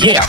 Yeah.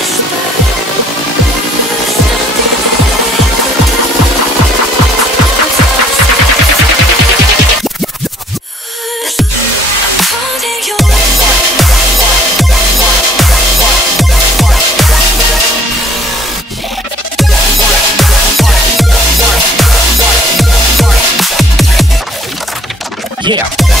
Yeah.